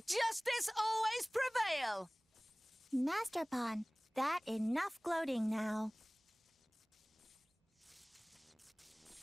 Justice always prevail! Masterpon, that enough gloating now.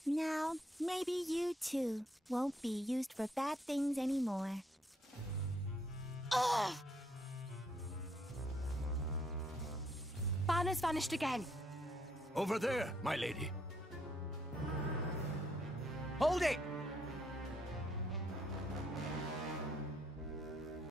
Now, maybe you too won't be used for bad things anymore. Ugh! Bana's vanished again. Over there, my lady. Hold it!